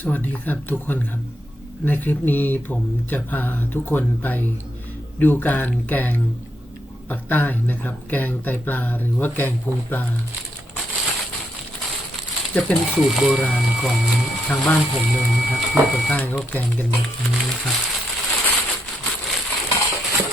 สวัสดีครับทุกคนครับ ในคลิปนี้ผมจะพาทุกคนไปดูการแกงปักใต้นะครับ แกงไตปลาหรือว่าแกงพุงปลา จะเป็นสูตรโบราณของทางบ้านผมเลยนะครับที่ปักใต้ก็แกงกันแบบนี้นะครับ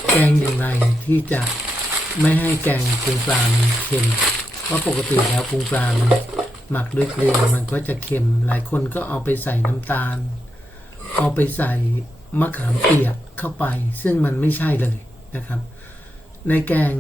แกงอย่างไรที่จะไม่ให้แกงพุงปลามันเค็มเพราะปกติแล้วพุงปลามัน หมักด้วยเกลือมันก็จะเค็ม หลายคนก็เอาไปใส่น้ำตาล เอาไปใส่มะขามเปียกเข้าไป ซึ่งมันไม่ใช่เลยนะครับ ในแกง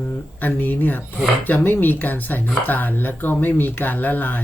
อันนี้เนี่ยผมจะไม่มีการใส่น้ำตาล แล้วก็ไม่มีการละลาย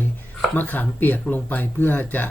มะขามเปียกลงไปเพื่อจะ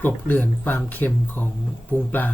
กลบเกลื่อนความเค็มของพุงปลา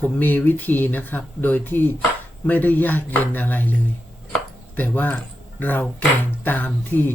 ผมมีวิธีนะครับ โดยที่ไม่ได้ยากเย็นอะไรเลย แต่ว่าเราแกงตามที่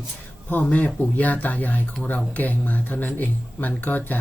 พ่อแม่ปู่ย่าตายายของเราแกงมาเท่านั้นเอง มันก็จะ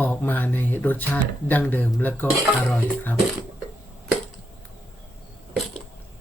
ออกมาในรสชาติดั้งเดิมและก็อร่อยครับ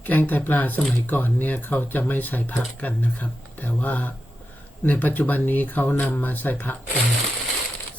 แกงไตปลาสมัยก่อนเนี่ยเขาจะไม่ใส่ผักกันนะครับ แต่ว่าในปัจจุบันนี้เขานำมาใส่ผักกัน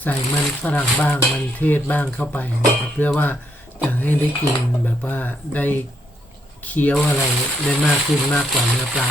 ใส่มันฝรั่งบ้างมันเทศบ้างเข้าไปนะครับเพื่อว่าจะให้ได้กินแบบว่าได้เคี้ยวอะไรได้มากขึ้นมากกว่าเนื้อปลา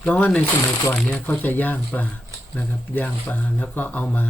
เพราะว่าในสมัยก่อนเนี่ยเขาจะย่างปลานะครับย่างปลาแล้วก็เอามา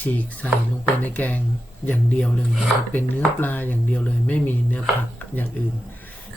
ฉีกใส่ลงไปในแกงอย่างเดียวเลยนะครับเป็นเนื้อปลาอย่างเดียวเลย ไม่มีเนื้อผักอย่างอื่น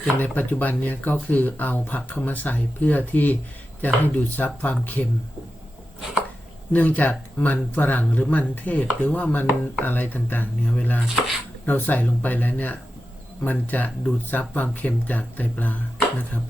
แต่ในปัจจุบันเนี่ยก็คือเอาผักเข้ามาใส่เพื่อที่จะให้ดูดซับความเค็ม เนื่องจากมันฝรั่งหรือมันเทศหรือว่ามันอะไรต่างๆเนี่ยเวลาเราใส่ลงไปแล้วเนี่ยมันจะดูดซับความเค็มจากไตปลานะครับ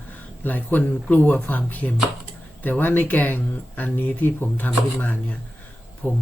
หลายคนกลัวความเค็ม แต่ว่าในแกงอันนี้ที่ผมทำขึ้นมาเนี่ย ผม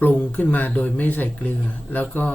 ปรุงขึ้นมาโดยไม่ใส่เกลือ แล้วก็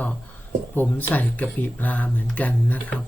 ผมใส่กะปิปลาเหมือนกันนะครับ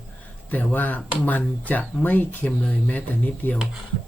แต่ว่ามันจะไม่เค็มเลยแม้แต่นิดเดียว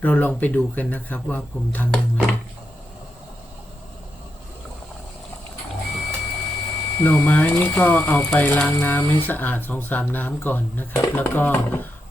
เราลองไปดูกันนะครับว่าผมทำย่างไรหน่อไม้นี่ก็เอาไปล้างน้ำให้สะอาดสองสามน้ำก่อนนะครับ แล้วก็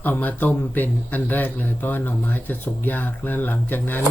เอามาต้มเป็นอันแรกเลย เพราะว่าหน่อไม้จะสุกยากแล้วหลังจากนั้น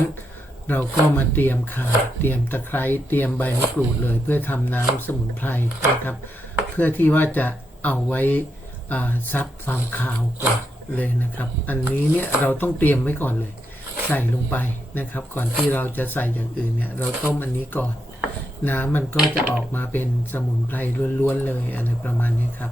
เราก็มาเตรียมข่าเตรียมตะไคร้เตรียมใบมะกรูดเลย เพื่อทำน้ำสมุนไพรนะครับ เพื่อที่ว่าจะเอาไว้ซับความขาวก่อนเลยนะครับ อันนี้เนี่ยเราต้องเตรียมไว้ก่อนเลย ใส่ลงไปนะครับ ก่อนที่เราจะใส่อย่างอื่นเนี่ยเราต้มอันนี้ก่อน น้ำมันก็จะออกมาเป็นสมุนไพรล้วนๆเลยอะไรประมาณนี้ครับ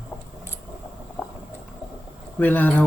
เวลาเรา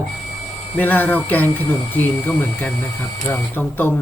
เวลาเราแกงขนมจีนก็เหมือนกันนะครับ เราต้องต้ม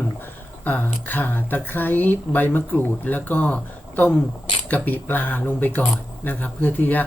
ข่าตะไคร้ใบมะกรูด แล้วก็ต้มกะปิปลาลงไปก่อนนะครับ เพื่อที่จะ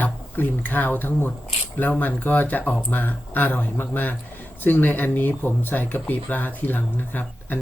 ดับกลิ่นคาวทั้งหมด แล้วมันก็จะออกมาอร่อยมากๆ ซึ่งในอันนี้ผมใส่กะปิปลาทีหลังนะครับ อัน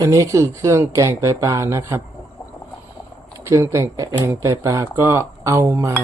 อันนี้คือเครื่องแกงไตปลานะครับ เครื่องแต่งแกงไตปลาก็เอามา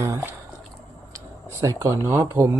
ใส่ก่อนเนาะผม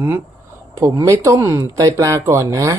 ผมไม่ต้มไตปลาก่อนนะ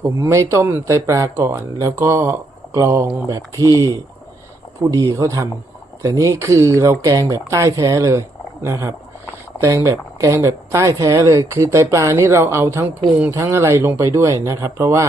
ผมไม่ต้มไตปลาก่อน แล้วก็กรองแบบที่ผู้ดีเขาทำแต่นี่คือเราแกงแบบใต้แท้เลยนะครับแกงแบบแกงแบบใต้แท้เลย คือไตปลานี่เราเอาทั้งพุงทั้งอะไรลงไปด้วยนะครับ เพราะว่า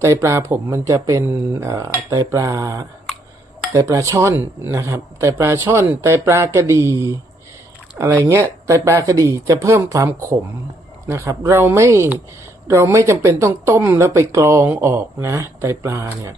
ไตปลาผมมันจะเป็นเอ่อไตปลาไตปลาช่อนนะครับไตปลาช่อนไตปลากระดี อะไรเงี้ยไตปลากระดีจะเพิ่มความขมนะครับ เราไม่เราไม่จำเป็นต้องต้มแล้วไปกรองออกนะไตปลาเนี่ย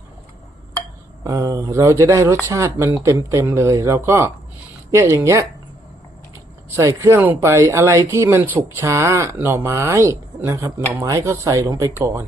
เออเราจะได้รสชาติมันเต็มเต็มเลย เราก็เนี่ยอย่างเงี้ยใส่เครื่องลงไปอะไรที่มันสุกช้าหน่อไม้นะครับ หน่อไม้ก็ใส่ลงไปก่อน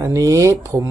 อันนี้ผม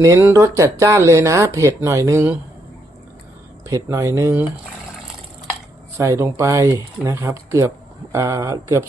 เน้นรสจัดจ้านเลยนะ เผ็ดหน่อยนึง เผ็ดหน่อยนึง ใส่ลงไปนะครับ เกือบอ่าเกือบ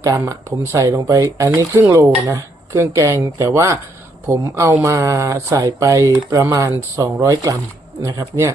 250 กรัมอะผมใส่ลงไป อันนี้ครึ่งโลนะเครื่องแกงแต่ว่าผมเอามาใส่ไปประมาณ 200 กรัมนะครับ เนี่ย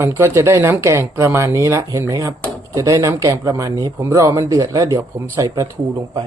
มันก็จะได้น้ำแกงประมาณนี้ละเห็นไหมครับ จะได้น้ำแกงประมาณนี้ ผมรอมันเดือดแล้วเดี๋ยวผมใส่ปลาทูลงไป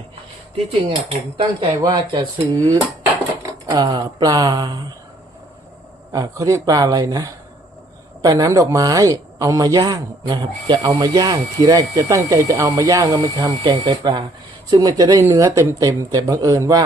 ที่จริงอะผมตั้งใจว่าจะซื้ออปลาเขาเรียกปลาอะไรนะปลาน้ำดอกไม้ เอามาย่างนะครับ จะเอามาย่างทีแรกจะตั้งใจจะเอามาย่างแล้วมาทำแกงไตปลา ซึ่งมันจะได้เนื้อเต็มๆแต่บังเอิญว่า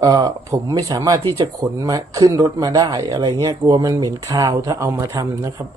เอ่อผมไม่สามารถที่จะขนมาขึ้นรถมาได้อะไรเงี้ยกลัวมันเหม็นคาวถ้าเอามาทำนะครับ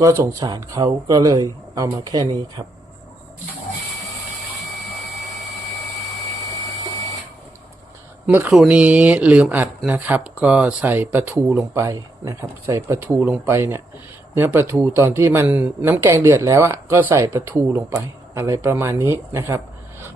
ก็สงสารเขาก็เลยเอามาแค่นี้ครับ เมื่อครูนี้ลืมอัดนะครับ ก็ใส่ปลาทูลงไปนะครับ ใส่ปลาทูลงไปเนี่ย เนื้อปลาทูตอนที่มันน้ำแกงเดือดแล้วอะก็ใส่ปลาทูลงไป อะไรประมาณนี้นะครับ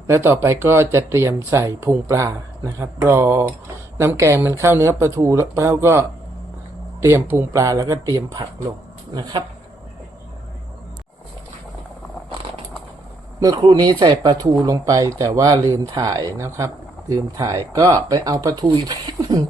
แล้วต่อไปก็จะเตรียมใส่พุงปลานะครับ รอน้ำแกงมันเข้าเนื้อปลาทูแล้วก็เตรียมพุงปลาแล้วก็เตรียมผักลงนะครับ เมื่อครู่นี้ใส่ปลาทูลงไปแต่ว่าลืมถ่ายนะครับ ลืมถ่ายก็ไปเอาปลาทูอีกแพ็คนึง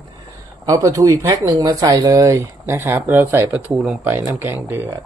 เอาปลาทูอีกแพ็คหนึ่งมาใส่เลยนะครับ เราใส่ปลาทูลงไปน้ำแกงเดือด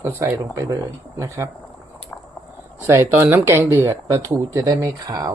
ก็ใส่ลงไปเลยนะครับ ใส่ตอนน้ำแกงเดือดปลาทูจะได้ไม่ขาว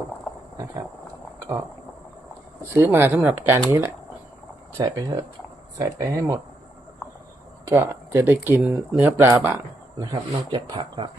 นะครับ ก็ซื้อมาสำหรับการนี้แหละ ใส่ไปเถอะใส่ไปให้หมด ก็จะได้กินเนื้อปลาบ้างนะครับ นอกจากผักแล้ว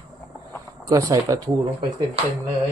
ก็ใส่ปลาทูลงไปเต็มๆเลย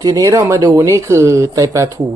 ทีนี้เรามาดูนี่คือไตปลาทู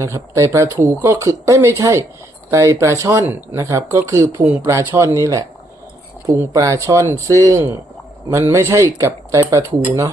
นะครับไตปลาทูก็คือเอ้ยไม่ใช่ไตปลาช่อนนะครับ ก็คือพุงปลาช่อนนี่แหละ พุงปลาช่อนซึ่งมันไม่ใช่กับไตปลาทูเนาะ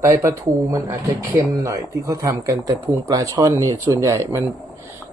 ไตปลาทูมันอาจจะเค็มหน่อยที่เขาทำกันแต่พุงปลาช่อนเนี่ยส่วนใหญ่มัน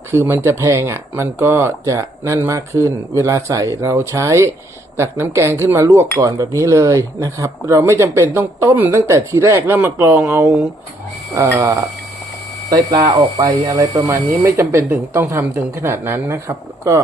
คือมันจะแพงอะ่ะ มันก็จะนั่นมากขึ้น เวลาใส่เราใช้ตักน้ำแกงขึ้นมาลวกก่อนแบบนี้เลยนะครับ เราไม่จำเป็นต้องต้มตั้งแต่ทีแรกแล้วมากรองเอาอ่า ไตปลาออกไปอะไรประมาณนี้ไม่จำเป็นถึงต้องทำถึงขนาดนั้นนะครับ ก็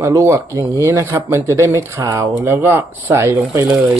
มาลวกอย่างนี้นะครับ มันจะได้ไม่ขาวแล้วก็ใส่ลงไปเลย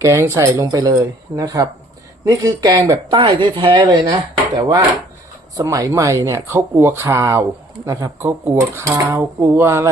แกงใส่ลงไปเลยนะครับ นี่คือแกงแบบใต้แท้ๆเลยนะ แต่ว่าสมัยใหม่เนี่ยเขากลัวคาวนะครับเขากลัวคาวกลัวอะไร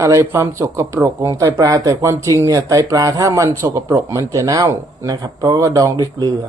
อะไรความสกปรกของไตปลา แต่ความจริงเนี่ยไตปลาถ้ามันสกปรกมันจะเน่านะครับ เพราะว่าดองด้วยเกลือ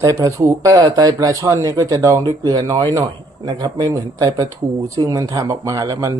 ไตปลาทูเออไตปลาช่อนเนี่ยก็จะดองด้วยเกลือน้อยหน่อยนะครับ ไม่เหมือนไตปลาทูซึ่งมันทำออกมาแล้วมัน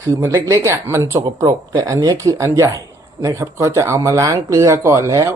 คือมันเล็กๆอะมันสกปรก แต่อันนี้คืออันใหญ่นะครับ ก็จะเอามาล้างเกลือก่อนแล้ว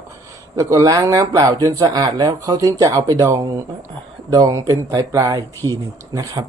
แล้วก็ล้างน้ำเปล่าจนสะอาดแล้วเขาถึงจะเอาไปดองดองเป็นไตปลาอีกทีหนึ่งนะครับ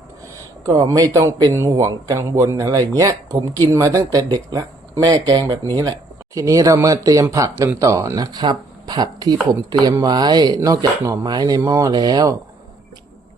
ก็ไม่ต้องเป็นห่วงกังวลอะไรเงี้ย ผมกินมาตั้งแต่เด็กละแม่แกงแบบนี้แหละ ทีนี้เรามาเตรียมผักกันต่อนะครับ ผักที่ผมเตรียมไว้ นอกจากหน่อไม้ในหม้อแล้ว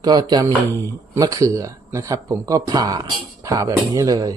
ก็จะมีมะเขือนะครับ ผมก็ผ่าผ่าแบบนี้เลย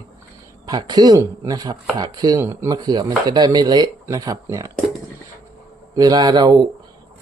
ผ่าครึ่งนะครับผ่าครึ่งมะเขือมันจะได้ไม่เละนะครับ เนี่ย เวลาเรา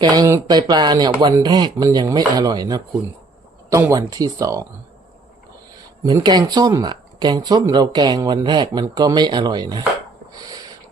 แกงไตปลาเนี่ย วันแรกมันยังไม่อร่อยนะคุณ ต้องวันที่สองเหมือนแกงส้มอะ แกงส้มเราแกงวันแรกมันก็ไม่อร่อยนะ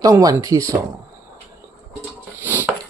ต้องวันที่สอง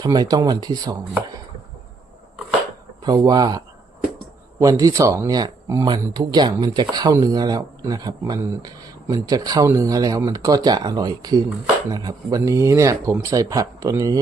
ทำไมต้องวันที่สอง เพราะว่าวันที่สองเนี่ย มันทุกอย่างมันจะเข้าเนื้อแล้วนะครับ มันมันจะเข้าเนื้อแล้ว มันก็จะอร่อยขึ้นนะครับ วันนี้เนี่ย ผมใส่ผักตัวนี้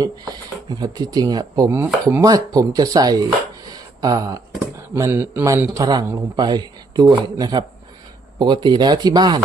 นะครับ ที่จริงอะผมผมว่าผมจะใส่อ่ามันมันฝรั่งลงไปด้วยนะครับ ปกติแล้วที่บ้าน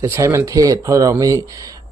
จะใช้มันเทศ เพราะเราไม่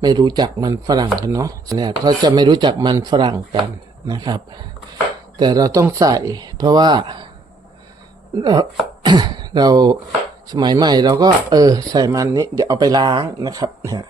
ไม่รู้จักมันฝรั่งกันเนาะเนี่ยเขาจะไม่รู้จักมันฝรั่งกันนะครับ แต่เราต้องใส่ เพราะว่า เราเราสมัยใหม่เราก็ เออ ใส่มันนี้เดี๋ยวเอาไปล้างนะครับเนี่ย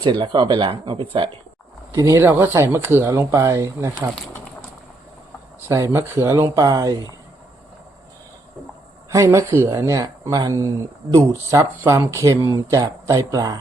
เสร็จแล้วก็เอาไปล้างเอาไปใส่ ทีนี้เราก็ใส่มะเขือลงไปนะครับ ใส่มะเขือลงไป ให้มะเขือเนี่ย มันดูดซับความเค็มจากไตปลา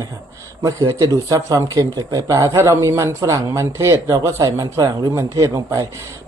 นะครับมะเขือจะดูดซับความเค็มจากไตปลา ถ้าเรามีมันฝรั่งมันเทศ เราก็ใส่มันฝรั่งหรือมันเทศลงไป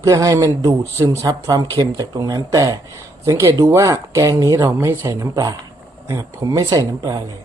เพื่อให้มันดูดซึมซับความเค็มจากตรงนั้น แต่สังเกตดูว่าแกงนี้เราไม่ใส่น้ำปลานะครับผมไม่ใส่น้ำปลาเลย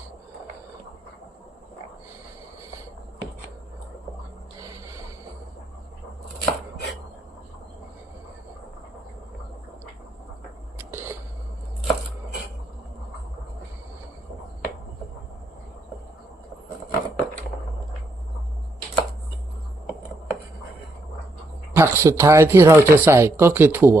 ผักสุดท้ายที่เราจะใส่ก็คือถั่ว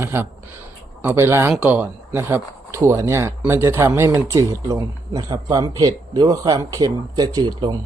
นะครับ เอาไปล้างก่อนนะครับ ถั่วเนี่ยมันจะทำให้มันจืดลงนะครับ ความเผ็ดหรือว่าความเค็มจะจืดลง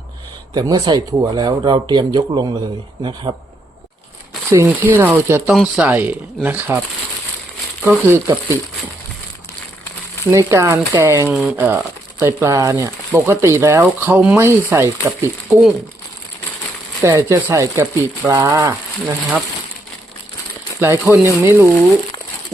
แต่เมื่อใส่ถั่วแล้วเราเตรียมยกลงเลยนะครับ สิ่งที่เราจะต้องใส่นะครับ ก็คือกะปิ ในการแกงเอ่อไตปลาเนี่ย ปกติแล้วเขาไม่ใส่กะปิกุ้ง แต่จะใส่กะปิปลานะครับ หลายคนยังไม่รู้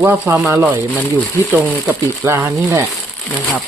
ว่าความอร่อยมันอยู่ที่ตรงกะปิปลานี่แหละนะครับ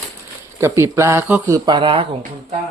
กะปิปลาก็คือปลาร้าของคนใต้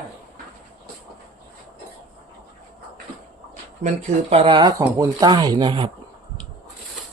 มันคือปลาร้าของคนใต้นะครับ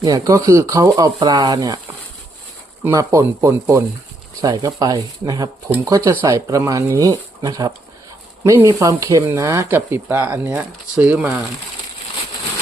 เนี่ยก็คือเขาเอาปลาเนี่ย มาป่นป่นป่นใส่เข้าไปนะครับ ผมก็จะใส่ประมาณนี้นะครับ ไม่มีความเค็มนะกับปีปลาอันเนี้ยซื้อมา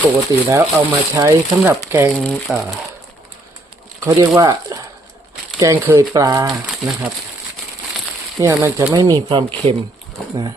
ปกติแล้วเอามาใช้สำหรับแกงเอ่อเขาเรียกว่า แกงเคยปลานะครับ เนี่ยมันจะไม่มีความเค็มนะ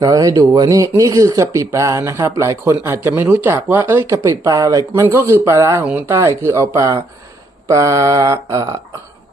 เราให้ดูว่านี่นี่คือกะปิปลานะครับ หลายคนอาจจะไม่รู้จักว่า เอ้ยกะปิปลาอะไร มันก็คือปลาร้าของคนใต้คือเอาปลาปลาเอ่อ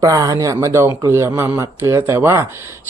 ปลาเนี่ยมาดองเกลือมาหมักเกลือ แต่ว่า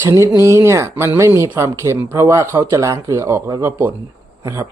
ชนิดนี้เนี่ยมันไม่มีความเค็ม เพราะว่าเขาจะล้างเกลือออกแล้วก็ป่นนะครับ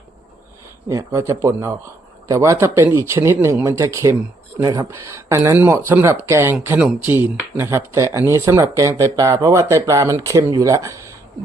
เนี่ยก็จะป่นออก แต่ว่าถ้าเป็นอีกชนิดหนึ่งมันจะเค็มนะครับ อันนั้นเหมาะสำหรับแกงขนมจีนนะครับ แต่อันนี้สำหรับแกงไตปลา เพราะว่าไตปลามันเค็มอยู่แล้ว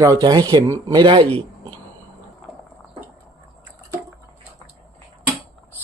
เราจะให้เค็มไม่ได้อีก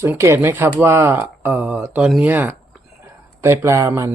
สังเกตไหมครับว่าเอ่อตอนเนี้ยไตปลามัน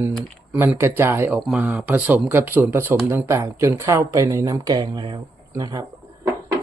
มันกระจายออกมาผสมกับส่วนผสมต่างๆ จนเข้าไปในน้ำแกงแล้วนะครับ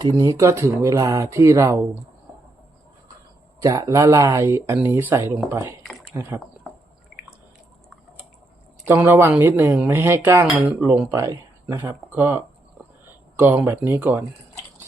ทีนี้ก็ถึงเวลาที่เรา จะละลายอันนี้ใส่ลงไปนะครับ ต้องระวังนิดนึงไม่ให้ก้างมันลงไปนะครับ ก็กองแบบนี้ก่อน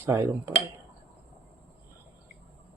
ใส่ลงไป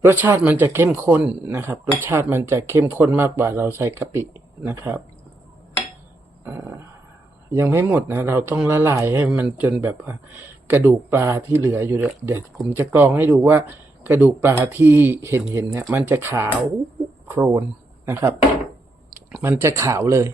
รสชาติมันจะเข้มข้นนะครับ รสชาติมันจะเข้มข้นมากกว่าเราใส่กะปินะครับ ยังไม่หมดนะ เราต้องละลายให้มันจนแบบว่ากระดูกปลาที่เหลืออยู่เนี่ยเดี๋ยวผมจะกรองให้ดูว่ากระดูกปลาที่เห็นเห็นเนี่ย มันจะขาวโครนนะครับ มันจะขาวเลย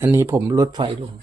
อันนี้ผมลดไฟลง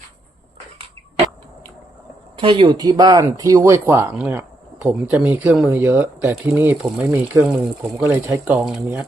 ถ้าอยู่ที่บ้านที่ห้วยขวางเนี่ย ผมจะมีเครื่องมือเยอะ แต่ที่นี่ผมไม่มีเครื่องมือ ผมก็เลยใช้กรองอันนี้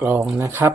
กรองนะครับ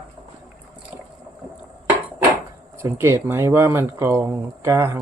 สังเกตไหมว่ามันกรองก้าง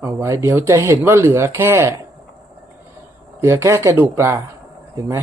เอาไว้ เดี๋ยวจะเห็นว่าเหลือแค่ เหลือแค่กระดูกปลา เห็นไหม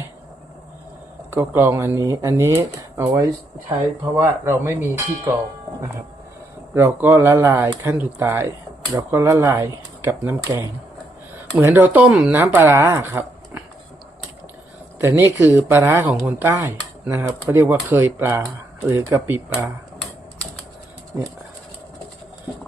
ก็กรองอันนี้ อันนี้เอาไว้ใช้เพราะว่าเราไม่มีที่กรองนะครับ เราก็ละลายขั้นสุดท้าย เราก็ละลายกับน้ำแกง เหมือนเราต้มน้ำปลาร้าครับ แต่นี่คือปลาร้าของคนใต้นะครับเขาเรียกว่าเคยปลาหรือกะปิปลา เนี่ย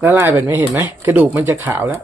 ละลายแบบนี้เห็นไหมกระดูกมันจะขาวแล้ว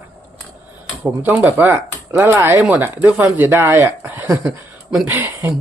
ผมต้องแบบว่าละลายให้หมดอะด้วยความเสียดายอะมันแพง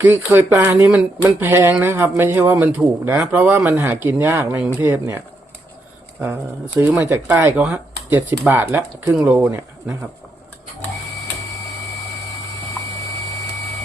คือเคยปลานี้มันมันแพงนะครับ ไม่ใช่ว่ามันถูกนะ เพราะว่ามันหากินยากในกรุงเทพเนี่ยซื้อมาจากใต้ก็เจ็ดสิบบาทแล้วครึ่งโลเนี่ยนะครับ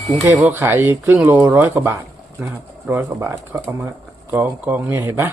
กรุงเทพเขาขายครึ่งโลร้อยกว่าบาทนะครับร้อยกว่าบาทก็เอามากองกองเนี่ยเห็นปะ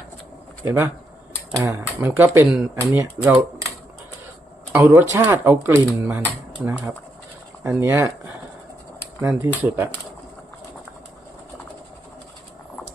เห็นปะอ่า มันก็เป็นอันเนี้ยเราเอารสชาติเอากลิ่นมันนะครับ อันเนี้ยนั่นที่สุดอะ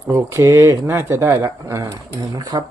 โอเค น่าจะได้ละอ่านะครับ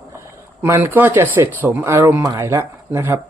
มันก็จะเสร็จสมอารมณ์หมายแล้วนะครับ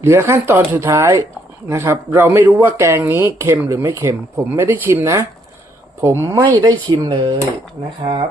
เหลือขั้นตอนสุดท้ายนะครับ เราไม่รู้ว่าแกงนี้เค็มหรือไม่เค็ม ผมไม่ได้ชิมนะ ผมไม่ได้ชิมเลยนะครับ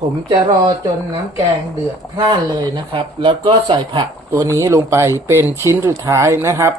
ผมจะรอจนน้ำแกงเดือดพล่านเลยนะครับ แล้วก็ใส่ผักตัวนี้ลงไปเป็นชิ้นสุดท้ายนะครับ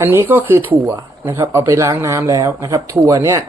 อันนี้ก็คือถั่วนะครับ เอาไปล้างน้ำแล้วนะครับ ถั่วเนี่ย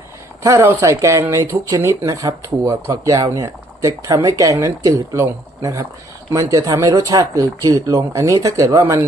ถ้าเราใส่แกงในทุกชนิดนะครับ ถั่วฝักยาวเนี่ยจะทำให้แกงนั้นจืดลงนะครับ มันจะทำให้รสชาติจืดลง อันนี้ถ้าเกิดว่ามัน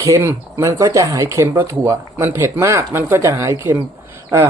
เค็ม มันก็จะหายเค็มเพราะถั่ว มันเผ็ดมาก มันก็จะหายเค็ม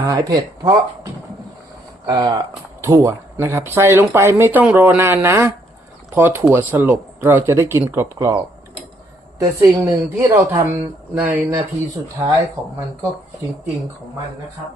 หายเผ็ด เพราะ ถั่วนะครับ ใส่ลงไปไม่ต้องรอนานนะ พอถั่วสลบเราจะได้กินกรอบๆ แต่สิ่งหนึ่งที่เราทำในนาทีสุดท้ายของมันก็จริงๆของมันนะครับ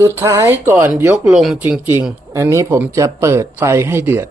สุดท้ายก่อนยกลงจริง ๆ อันนี้ผมจะเปิดไฟให้เดือด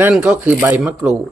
นั่นก็คือใบมะกรูด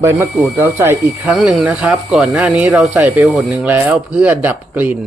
ใบมะกรูดเราใส่อีกครั้งหนึ่งนะครับ ก่อนหน้านี้เราใส่ไปหนหนึ่งแล้ว เพื่อดับกลิ่น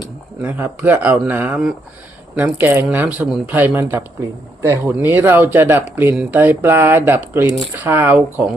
นะครับ เพื่อเอาน้ำ น้ำแกงน้ำสมุนไพรมันดับกลิ่น แต่หนนี้เราจะดับกลิ่นไตปลาดับกลิ่นข้าวของ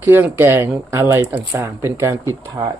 เครื่องแกงอะไรต่างๆ เป็นการปิดท้าย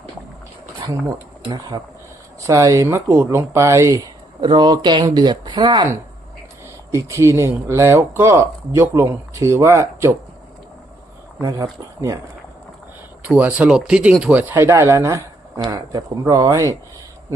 ทั้งหมดนะครับ ใส่มะกรูดลงไป รอแกงเดือดพร่านอีกทีหนึ่งแล้วก็ยกลงถือว่าจบนะครับ เนี่ย ถั่วสลบที่จริงถั่วใช้ได้แล้วนะอ่าแต่ผมรอให้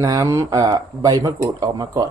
น้ำใบมะกรูดออกมาก่อน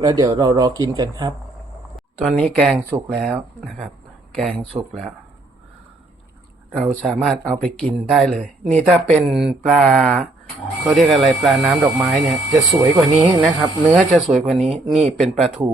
แล้วเดี๋ยวเรารอกินกันครับ ตอนนี้แกงสุกแล้วนะครับ แกงสุกแล้ว เราสามารถเอาไปกินได้เลย นี่ถ้าเป็นปลาเขาเรียกอะไรปลาน้ำดอกไม้เนี่ย จะสวยกว่านี้นะครับ เนื้อจะสวยกว่านี้ นี่เป็นปลาทู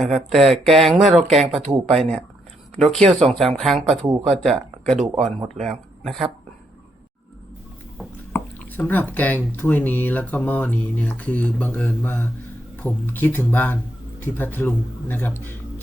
นะครับ แต่แกงเมื่อเราแกงปลาทูไปเนี่ย เราเคี่ยวสองสามครั้งปลาทูก็จะกระดูกอ่อนหมดแล้วนะครับสำหรับแกงถ้วยนี้แล้วก็หม้อนี้เนี่ยคือบังเอิญว่า ผมคิดถึงบ้านที่พัทลุงนะครับ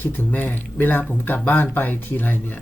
คิดถึงแม่ เวลาผมกลับบ้านไปทีไรเนี่ย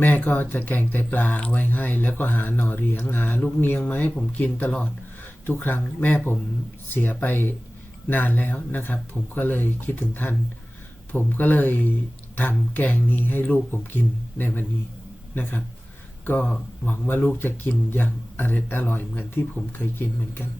แม่ก็จะแกงไตปลาไว้ให้ แล้วก็หาหน่อเรียงหาลูกเนียงมาให้ผมกินตลอดทุกครั้งแม่ผมเสียไปนานแล้วนะครับ ผมก็เลยคิดถึงท่าน ผมก็เลยทำแกงนี้ให้ลูกผมกินในวันนี้นะครับ ก็หวังว่าลูกจะกินอย่างอร่อยอร่อยเหมือนที่ผมเคยกินเหมือนกัน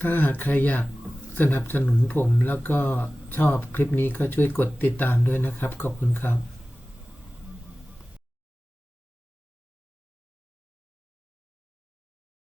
ถ้าหากใครอยากสนับสนุนผมแล้วก็ชอบคลิปนี้ก็ช่วยกดติดตามด้วยนะครับ ขอบคุณครับ